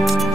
Bye.